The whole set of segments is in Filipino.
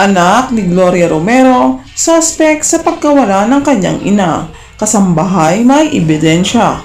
Anak ni Gloria Romero, suspect sa pagkawala ng kanyang ina. Kasambahay may ebidensya.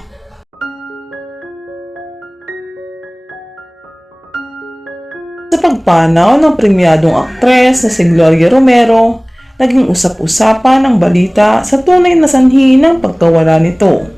Sa pagpanaw ng premyadong aktres na si Gloria Romero, naging usap-usapan ang balita sa tunay na sanhi ng pagkawala nito.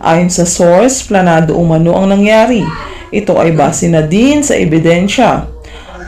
Ayon sa source, planado umano ang nangyari. Ito ay base na din sa ebidensya.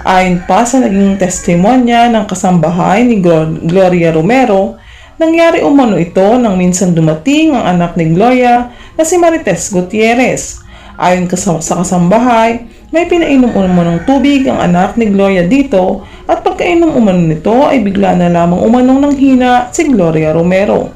Ayon pa sa naging testimonya ng kasambahay ni Glo- Gloria Romero, nangyari umano ito nang minsan dumating ang anak ni Gloria na si Marites Gutierrez. Ayon sa kasambahay, may pinainom umano ng tubig ang anak ni Gloria dito at pagkainom umano nito ay bigla na lamang umanong ng hina si Gloria Romero.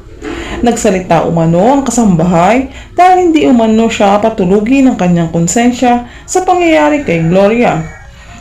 Nagsalita umano ang kasambahay dahil hindi umano siya patulugin ng kanyang konsensya sa pangyayari kay Gloria.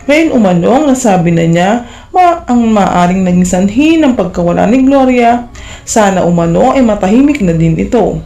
Ngayon umano ang nasabi na niya ma ang maaring naging sanhi ng pagkawala ni Gloria. Sana umano ay matahimik na din ito.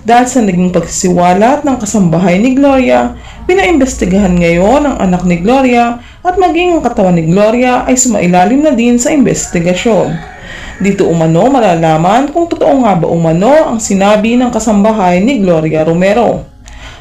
Dahil sa naging pagsisiwalat ng kasambahay ni Gloria, pinaimbestigahan ngayon ang anak ni Gloria at maging ang katawan ni Gloria ay sumailalim na din sa investigasyon. Dito umano malalaman kung totoo nga ba umano ang sinabi ng kasambahay ni Gloria Romero.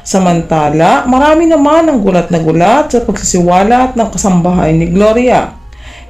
Samantala, marami naman ang gulat na gulat sa pagsisiwalat ng kasambahay ni Gloria.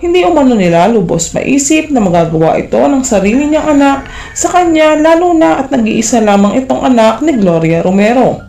Hindi umano nila lubos maisip na magagawa ito ng sarili niyang anak sa kanya lalo na at nag-iisa lamang itong anak ni Gloria Romero.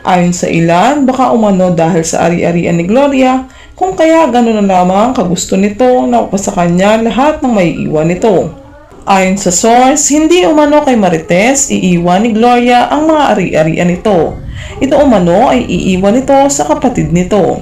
Ayon sa ilan, baka umano dahil sa ari-arian ni Gloria, kung kaya gano'n na lamang kagusto nito na sa kanya lahat ng maiiwan nito. Ayon sa source, hindi umano kay Marites iiwan ni Gloria ang mga ari-arian nito. Ito umano ay iiwan nito sa kapatid nito.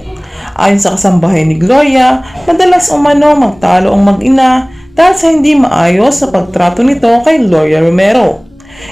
Ayon sa kasambahay ni Gloria, madalas umano magtalo ang mag-ina dahil sa hindi maayos sa pagtrato nito kay Gloria Romero.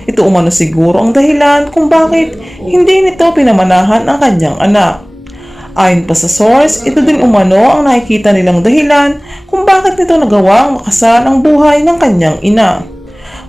Ito umano siguro ang dahilan kung bakit hindi nito pinamanahan ang kanyang anak. Ayon pa sa source, ito din umano ang nakikita nilang dahilan kung bakit nito nagawang makasal ang buhay ng kanyang ina.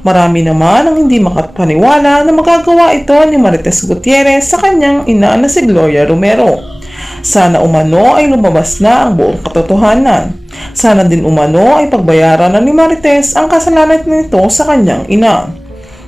Marami naman ang hindi makapaniwala na magagawa ito ni Marites Gutierrez sa kanyang ina na si Gloria Romero. Sana umano ay lumabas na ang buong katotohanan. Sana din umano ay pagbayaran na ni Marites ang kasalanan nito sa kanyang ina.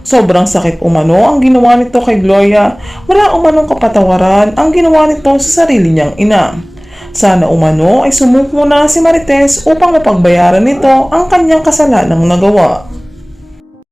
Sobrang sakit umano ang ginawa nito kay Gloria, wala umanong kapatawaran ang ginawa nito sa sarili niyang ina. Sana umano ay sumuko na si Marites upang mapagbayaran nito ang kanyang kasalanang nagawa.